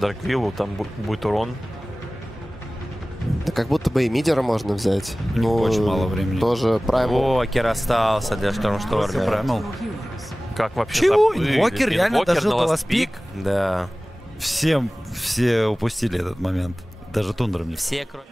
Дарквиллу, там бу- будет урон. Да как будто бы и мидера можно взять. У них очень мало времени. Тоже Прайм. О, Кир остался для Штормштормера. Праймал. Как вообще Чего? Инвокер реально Инвокер дожил до Peak. Ласпик? Да. Всем, все упустили этот момент. Даже Тундра мне. Все, кроме...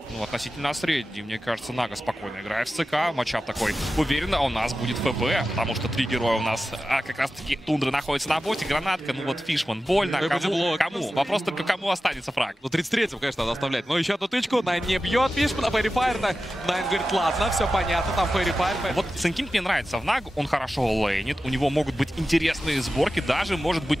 Ну, относительно средний, мне кажется, Нага спокойно играет в ЦК. Матчап такой. Уверенно, у нас будет ФБ, потому что три героя у нас, а как раз-таки Тундра находится на боте, гранатка, ну вот Фишман, больно. Ну и будет Кому? Кому? Вопрос только кому останется фраг. Ну, 33-м, конечно, надо оставлять. Но еще одну тычку. Найн не бьет. Фишмана, Фэри Файр. Найн говорит, ладно, все понятно. Там Фэри Файр. Вот Сенкинг мне нравится в Нагу, он хорошо лейнит, у него могут быть интересные сборки, даже может быть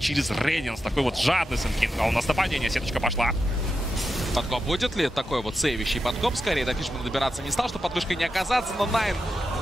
через Рейдинс, такой вот жадный Сенкинг. А у нас нападение, сеточка пошла. Подкоп будет ли такой вот сейвящий подкоп? Скорее, до Фишмана добираться не стал, чтобы под вышкой не оказаться. Но Найн,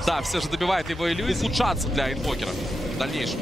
да, все же добивает его иллюзии. Улучшаться для инвокера в дальнейшем.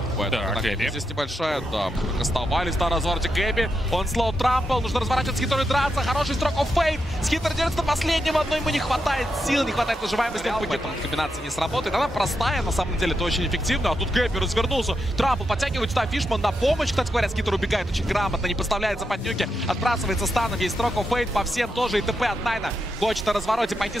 Поэтому нагрузка Гэби. здесь небольшая, да. Оставались на развороте Гэби. Он слоу трампл, нужно разворачивать с и драться. Хороший строк оф фейт. Скитер держится последнего, но ему не хватает сил, не хватает выживаемости. Поэтому комбинация не сработает. Она простая, на самом деле, это очень эффективно. А тут Гэби развернулся. Трампл подтягивает сюда Фишман на помощь. Кстати говоря, Скитер убегает очень грамотно, не подставляется под нюки. Отбрасывается станом, есть строк оф фейт по всем тоже. И ТП от Найна. Хочет на развороте пойти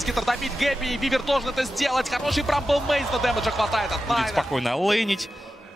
Скитер добить Гэби. И Вивер должен это сделать. Хороший прампл мейс, но дэмэджа хватает от Будет Найна. спокойно лейнить.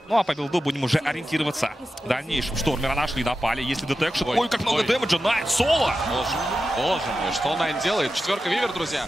Ну а по билду будем уже ориентироваться. В дальнейшем Штормера нашли, напали. Если детекшн... Ой, Ой, как много ой. дэмэджа! Найт, соло! Боже, боже мой, что Найн делает? Четверка Вивер, друзья.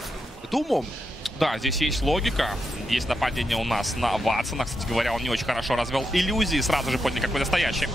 Думаю, Да, здесь есть логика. Есть нападение у нас на Ватсона. Кстати говоря, он не очень хорошо развел иллюзии. Сразу же поняли, какой настоящий.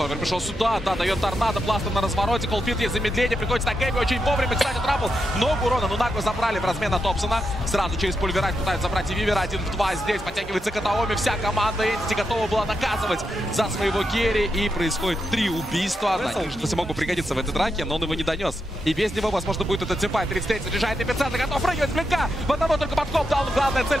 Ковер пришел сюда, да, дает торнадо, бластер на развороте, колфит есть замедление, приходится на Гэби очень вовремя, кстати, трапл, много урона, но Нагу забрали в размен на Топсона, сразу через пульверать пытаются забрать и Вивера, один в два здесь, подтягивается Катаоми, вся команда Энти готова была наказывать за своего керри, и происходит три убийства, Надеюсь, что могут пригодиться в этой драке, но он его не донес, и без него, возможно, будет этот типай, 33 заряжает эпицентр, готов прыгивать с блинка, в одного только подкоп дал, главная цель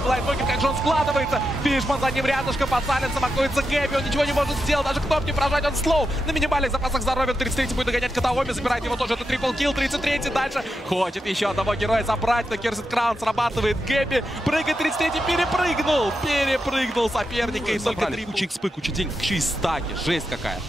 была инвокер, как же он складывается, Фишман за ним рядышком, под сайленсом находится Гэби, он ничего не может сделать, даже кнопки прожать, он слоу, на минимальных запасах здоровья, 33 будет догонять Катаоми, забирает его тоже, это трипл килл, 33 дальше, хочет еще одного героя забрать, но Керсит Краун срабатывает, Гэби, прыгает 33 перепрыгнул, перепрыгнул соперника, и только три куча экспы, куча денег, стаки, жесть какая.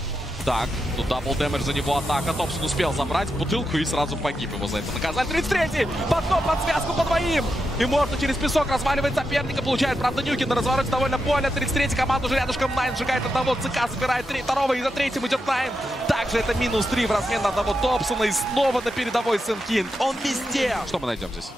Так, тут double damage за него атака. Топсон успел забрать бутылку и сразу погиб его за это. Наказали 33-й. Подкоп под связку по двоим. И можно через песок разваливать соперника. Получает, правда, Нюки на развороте довольно больно. 33-й команда уже рядышком. Найн сжигает одного. ЦК забирает три, второго. И за третьим идет Найн. Также это минус 3 в размен на одного Топсона. И снова на передовой Sand King. Он везде. Что мы найдем здесь?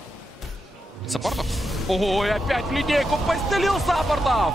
Саппортов? Ого, опять в линейку постелил саппортов.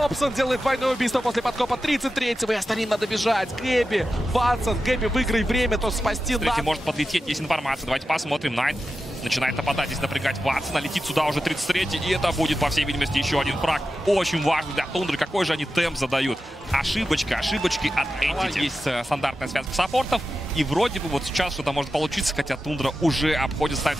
Топсон делает двойное убийство после подкопа 33-го. И остальным надо бежать. Гэби, Ватсон, Гэби, выиграй время, то спасти Третий надо. может подлететь, есть информация. Давайте посмотрим. Найт начинает нападать, здесь напрягать Ватсона. Летит сюда уже 33-й. И это будет, по всей видимости, еще один фраг. Очень важный для Тундры. Какой же они темп задают. Ошибочка, ошибочки от Entity. Есть э, стандартная связка саппортов. И вроде бы вот сейчас что-то может получиться, хотя Тундра уже обходит, ставит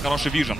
хороший вижен.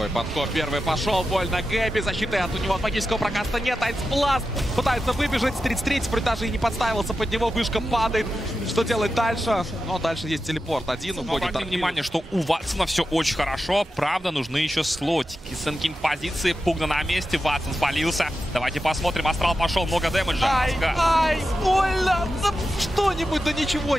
Ой, подкоп первый пошел, больно Гэби, защиты от у него от магического прокаста нет, Айсбласт пытается выбежать, 33 вроде даже и не подставился под него, вышка падает, что делать дальше? Но дальше есть телепорт, один уходит обратим внимание, что у Ватсона все очень хорошо. Правда, нужны еще слотики. Сенкинг позиции, Пугна на месте, Ватсон спалился. Давайте посмотрим, Астрал пошел, много дэмэджа. Ай, ай, больно! Да что-нибудь, да ничего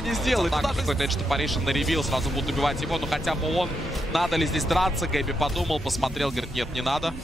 не сделает. Так, Даже какой-то Edge Separation на ревил, сразу будут убивать его, но хотя бы он, надо ли здесь драться, Гэби подумал, посмотрел, говорит, нет, не надо.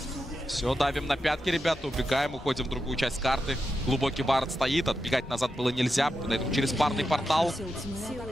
Все, давим на пятки, ребята, убегаем, уходим в другую часть карты. Глубокий вард стоит, отбегать назад было нельзя, поэтому через парный портал.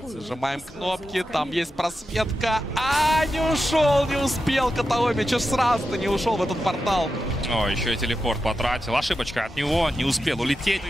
Зажимаем кнопки, там есть просветка. А, не ушел, не успел Катаоми, че ж сразу-то не ушел в этот портал. О, еще и телепорт потратил. Ошибочка от него, не успел улететь.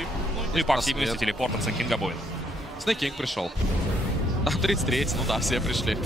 Ну и по активности телепорт от Сенкинга будет. Снэкинг пришел. А, 33 ну да, все пришли.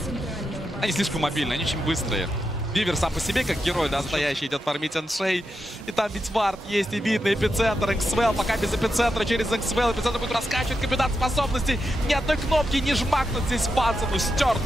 Они слишком мобильные, они очень быстрые. Вивер сам по себе, как герой, настоящий, идет фармить эншей. И там ведь вард есть, и видно эпицентр, Инксвелл, пока без эпицентра, через Инксвелл, эпицентр будет раскачивать комбинат способностей. Ни одной кнопки не жмакнуть здесь Ватсону, стерт.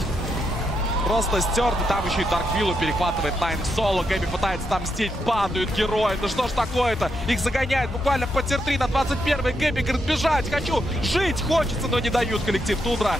Просто стерт, и там еще и Дарквиллу перехватывает в соло. Гэби пытается там мстить, падают герои. Ну что ж такое-то? Их загоняют буквально по тир 3 на 21 Гэби говорит, бежать хочу, жить хочется, но не дают коллектив Тундра.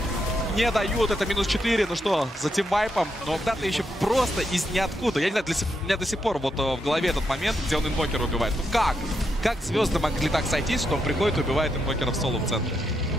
Не дают, это минус 4, ну что, за тимвайпом, но когда-то еще просто из ниоткуда. Я не знаю, для у меня до сих пор вот э, в голове этот момент, где он инвокера убивает. Ну как? Как звезды могли так сойтись, что он приходит и убивает инвокера в соло в центре?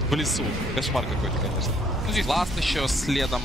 в лесу. Кошмар какой-то, конечно. Ну, здесь ласт еще следом.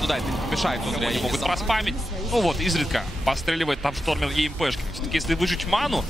Ну да, это не помешает Тундре. Они могут проспамить. Ну вот, изредка постреливает там штормер и МПшки. Все-таки если выжечь ману,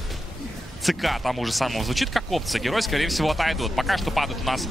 ЦК тому же самому звучит как опция. Герой, скорее всего, отойдут. Пока что падает у нас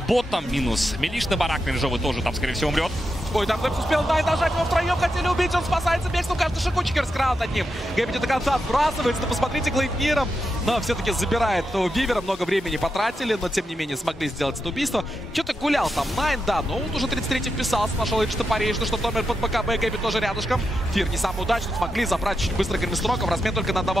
бот там минус. Милишный барак миржовый тоже там, скорее всего, умрет. Ой, там Гэбс успел Найт нажать, его втроем хотели убить, он спасается бегством, кажется, Шикучикер скрал над ним. Гэббит до конца отбрасывается, но посмотрите Глейпниром, но все-таки забирает того Вивера, много времени потратили, но тем не менее смогли сделать это убийство. Что-то гулял там? Найн, да, но он уже 33 вписался, нашел Эйдж топоречный, что Томер под БКБ, Гэббит тоже рядышком. Фир не самый удачный, смогли забрать чуть быстро Гермистроком, размен только на одного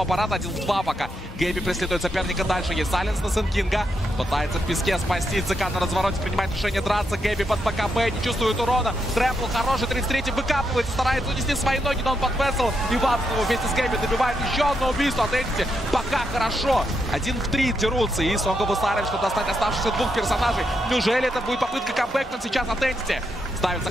аппарата, один в два пока. Гэби преследует соперника дальше, есть Сайленс на Сенкинга, пытается в песке спасти, ЦК на развороте принимает решение драться, Гэби под БКБ, не чувствует урона, Трэпл хороший, 33 выкапывается, старается унести свои ноги, но он под Вессел и Ватсону вместе с Гэби добивает еще одно убийство от Эдити. Пока хорошо. Один в три дерутся и Сонго высаривает, чтобы достать оставшихся двух персонажей. Неужели это будет попытка камбэкнуть сейчас от Эдити? Ставится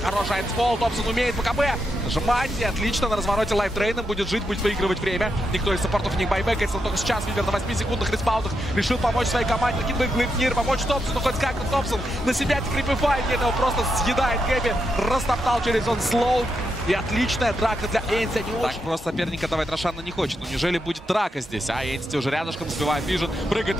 хороший айнсфол, Топсон умеет БКБ. Нажимать, и отлично, на развороте лайфтрейном будет жить, будет выигрывать время. Никто из саппортов не байбекается, только сейчас Вивер на 8 секундных респаунтах решил помочь своей команде, накидывает Глейпнир, помочь Топсону, хоть как-то Топсон на себя крипифай, нет, его просто съедает Гэби, растоптал через он слоу. И отличная драка для Энси. Они так просто соперника давать Рошана не хочет. Ну неужели будет драка здесь? А Энси уже рядышком сбивает Вижен. Прыгает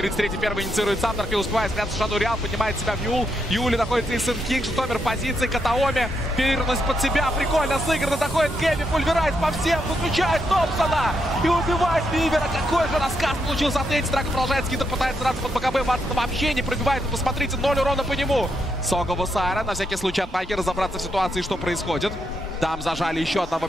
33-й первый инициирует сам. Торфил успевает спрятаться Шаду Реал. Поднимает себя в Юл. Юли находится и Сын Кинг. Штомер позиции. Катаоми. Перенос под себя. Прикольно сыграно. Заходит Кеви. Пульверайз по всем. Выключает Томпсона. И убивает Вивера. Какой же рассказ получился от Энси. Драка продолжает. Скитер пытается драться под БКБ. Ватсон вообще не пробивает. Посмотрите, 0 урона по нему. Сога Сайра. На всякий случай от Майки разобраться в ситуации, что происходит. Там зажали еще одного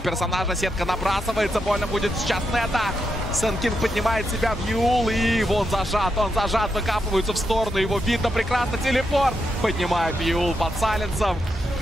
персонажа. Сетка набрасывается. Больно будет сейчас Нета. Сенкин поднимает себя в Юл. И вон зажат. Он зажат. Выкапываются в сторону. Его видно прекрасно. Телепорт. Поднимает Юл под Сайленсом.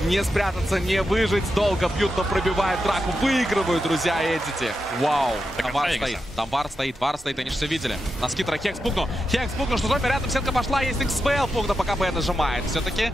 Не спрятаться, не выжить. Долго бьют, но пробивает драку. Выигрывают, друзья, Эдити. Вау. Там вар стоит. Там вар стоит. Вар стоит. Они же все видели. На скитера Хекс пукнул. Хекс пукнул, что зомби рядом. Сетка пошла. Есть XPL. Пукна пока Б нажимает. Все-таки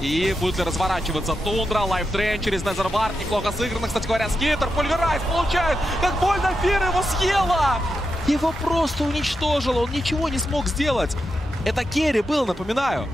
и будет ли разворачиваться Тундра, лайфтрейн через Незервар. Неплохо сыграно, кстати говоря, Скитер. Пульверайз получает. Как больно Фир его съела. Его просто уничтожила. Он ничего не смог сделать. Это керри был, напоминаю.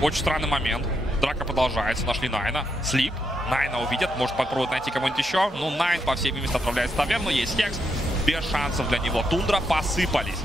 Очень странный момент. Драка продолжается. Нашли Найна. Sleep. Найна увидят. Может попробовать найти кого-нибудь еще. Ну, Найн по всей видимости отправляется в таверну. Есть Hex. Без шансов для него. Тундра посыпались.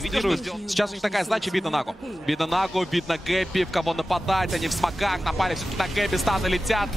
Сделал? Сейчас у них такая задача, видно Нагу. Видно Нагу, видно Гэбби, в кого нападать. Они в смоках напали все-таки на Гэбби, станы летят.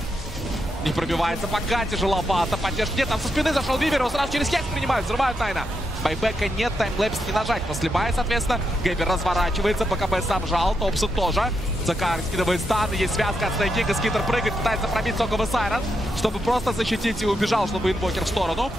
Не пробивается пока, тяжеловато. Поддержка нет, там со спины зашел Вивер, его сразу через hex принимают, взрывают Найна. Байбека нет, таймлэпс не нажать. После бая, соответственно, Гэбер разворачивается, БКБ сам жал, Топсон тоже. Закар скидывает стан, есть связка от Снайкинга, Скитер прыгает, пытается пробить Соковый Сайрон, чтобы просто защитить и убежал, чтобы инвокер в сторону.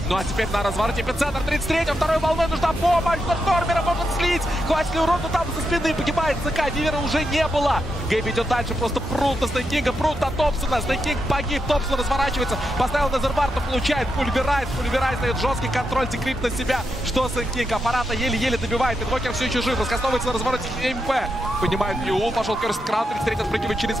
Ну а теперь на развороте эпицентр 33 второй волной нужна помощь, но Штормера может слить. Хватит ли урона там со спины погибает ЦК, Вивера уже не было. Гейб идет дальше, просто прут на Снейкинга, прут на Топсона. Снейкинг погиб, Топсон разворачивается, поставил Незервар, то получает пульверайз. Пульверайз дает жесткий контроль, декрип на себя. Что Снейкинг? Аппарата еле-еле добивает. Инвокер все еще жив, раскастовывается на развороте МП. Поднимает Ю, пошел Керст Краун, 33 отпрыгивает через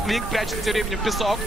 блинк, прячется тем временем песок.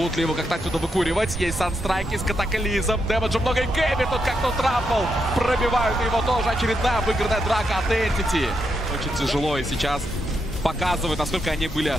Будут ли его как-то отсюда выкуривать? Есть санстрайки с катаклизом. Дэмэджа много и Кэби тут как-то трапнул. Пробивают его тоже. Очередная выигранная драка от Entity. Очень тяжело и сейчас показывают, насколько они были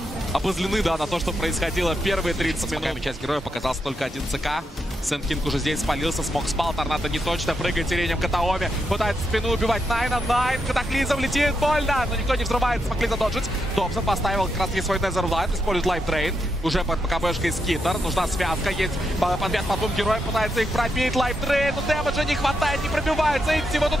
обозлены, да, на то, что происходило первые 30 минут. часть героя показался только один ЦК. Сент-Кинг уже здесь спалился, смог спал, торнадо не точно, прыгает тирением Катаоми, пытается спину убивать Найна, Найн, катаклизм летит, больно, но никто не взрывает, смогли задоджить. Добсон поставил как свой Незер Лайт, использует лайфтрейн, уже под КБшкой скитер, нужна связка, есть подвес по двум героям, пытается их пробить, лайфтрейн, но дэмэджа не хватает, не пробивается, и вот тут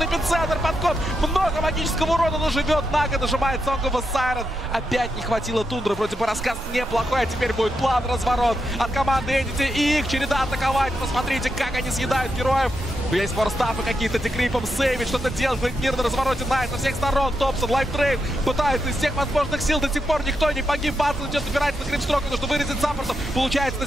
эпицентр, подкоп, много магического урона, но живет, Нага нажимает Сонгова Сайрон, опять не хватило тундры, вроде бы рассказ неплохой, а теперь будет план разворот от команды Эдити и их череда атаковать. Посмотрите, как они съедают героев. Есть форстафы какие-то, декрипом сейвить, что-то делать. Мир на развороте Найт со всех сторон. Топсон, лайфтрейн пытается из всех возможных сил. До сих пор никто не погиб. Батсон идет собирается на крипстроку, нужно вырезать саппортов. Получается это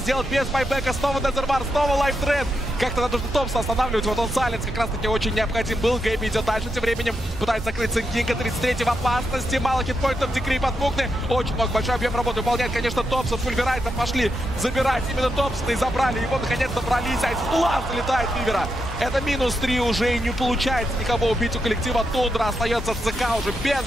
сделать без байбека. Снова Дезервар, снова лайфтрейн. Как-то надо Томпса останавливать. Вот он Сайленс как раз таки очень необходим был. Гэби идет дальше. Тем временем пытается закрыть Синкинга. 33 в опасности. Мало хитпоинтов. Декрип от Мукны. Очень много. Большой объем работы выполняет, конечно, Томпсон. Фульверайзом пошли забирать именно Томпсона и забрали его. Наконец добрались. Айсплан залетает Вивера. Это минус 3 уже и не получается никого убить у коллектива Тундра. Остается ЦК уже без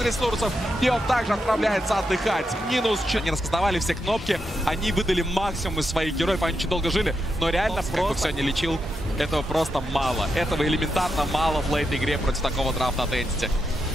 ресурсов. И он также отправляется отдыхать. Минус 4. Они распознавали все кнопки. Они выдали максимум из своих героев. Они очень долго жили. Но реально, как бы все не лечил, этого просто мало. Этого элементарно мало в лейт игре против такого драфта от Entity.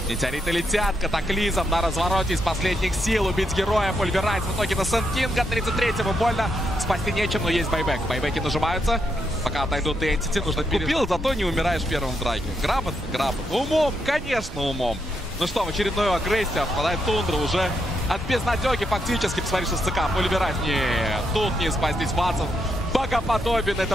Метеориты летят, катаклизм на развороте из последних сил. Убить героя, пульверайз в итоге на Сент-Кинга. 33-му больно. Спасти нечем, но есть байбек. Байбеки нажимаются. Пока отойдут Entity, нужно Купил, зато не умираешь в первом драке. Грамотно, грамотно. Умом, конечно, умом. Ну что, в очередную агрессию впадает Тундра уже от безнадеги фактически. Посмотри, что с ЦК. Пульверайз. Нет, тут не спастись Ватсон. Богоподобен. Это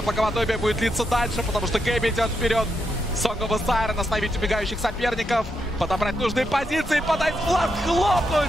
богоподобие будет длиться дальше, потому что Гэби идет вперед. Сонговый Сайрон остановить убегающих соперников. Подобрать нужные позиции. Подать пласт, хлопнуть.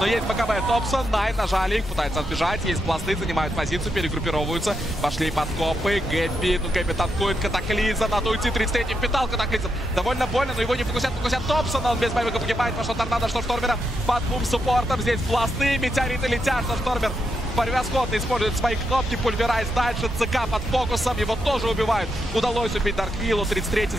Но есть БКБ Топсон. Найн нажали их. Пытаются отбежать. Есть пласты. Занимают позицию. Перегруппировываются. Пошли подкопы. Гэби. Ну, Гэби танкует. Катаклизм. Надо уйти. 33-й впитал Катаклизм. Довольно больно, но его не фокусят. Фокусят Топсона. Он без боевика погибает. Пошел торнадо, что Штормера. Под бум суппортом. Здесь пласты. Метеориты летят. Что Штормер превосходно использует свои кнопки. Пульверайз дальше. ЦК под фокусом. Его тоже убивают. Удалось убить Дарквиллу. 33-й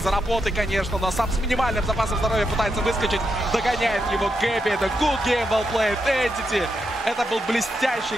за работой, конечно. Но сам с минимальным запасом здоровья пытается выскочить. Догоняет его Гэби. Это good game, well played. Entity. Это был блестящий